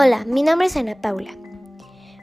Hola, mi nombre es Ana Paula.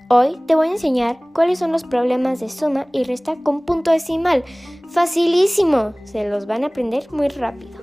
Hoy te voy a enseñar cuáles son los problemas de suma y resta con punto decimal. Facilísimo, se los van a aprender muy rápido.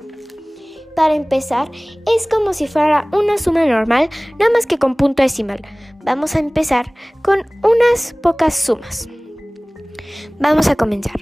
Para empezar, es como si fuera una suma normal, nada más que con punto decimal. Vamos a empezar con unas pocas sumas. Vamos a comenzar.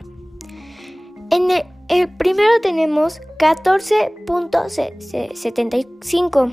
En el, primero tenemos 14.75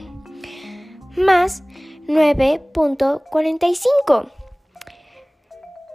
más 9.45.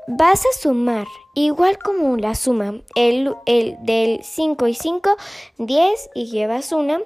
Vas a sumar, igual como la suma, el, el, del 5 y 5, 10 y llevas una,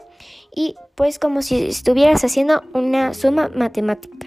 y pues como si estuvieras haciendo una suma matemática.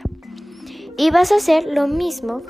Y vas a hacer lo mismo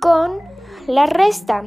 con la resta.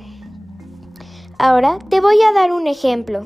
Ahora te voy a dar un ejemplo.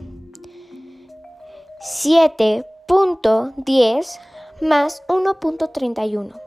7.10 más 1.31.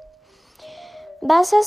Vas a,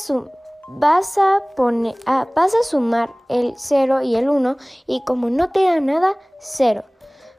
vas, a poner, ah, vas a sumar el 0 y el 1 y como no te da nada, 0.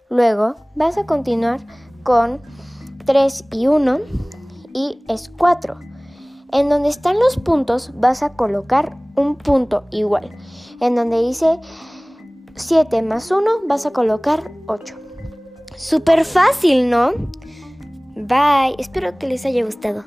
Luego vas a continuar con 3 y 1 y es 4. En donde están los puntos vas a colocar un punto igual. En donde dice 7 más 1 vas a colocar 8. Súper fácil, ¿no? Bye, espero que les haya gustado.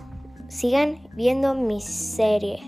Sigan viendo mi serie.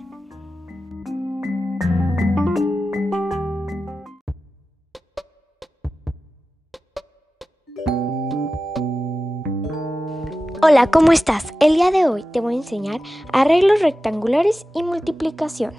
Hola, ¿cómo estás? El día de hoy te voy a enseñar arreglos rectangulares y multiplicación.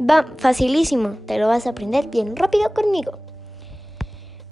Va, facilísimo, te lo vas a aprender bien rápido conmigo.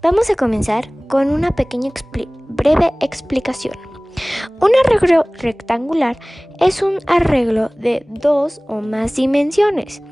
Vamos a comenzar con una pequeña breve explicación. Un arreglo rectangular es un arreglo de dos o más dimensiones.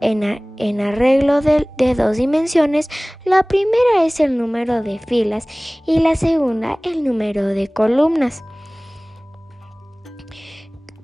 En, arreglo de, de, dos dimensiones, la primera es el número de filas y la segunda el número de columnas.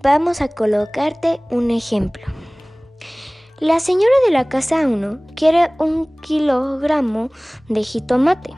Vamos a colocarte un ejemplo. La señora de la casa 1 quiere un kilogramo de jitomate.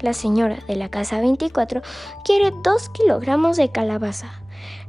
La señora de la casa 24 quiere 2 kilogramos de calabaza.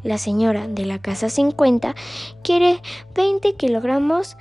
La señora de la casa 50 quiere 20 kilogramos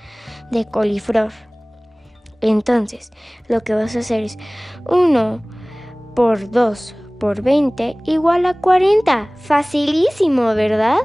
de coliflor. Entonces, lo que vas a hacer es 1 por 2 por 20 igual a 40. Facilísimo, ¿verdad?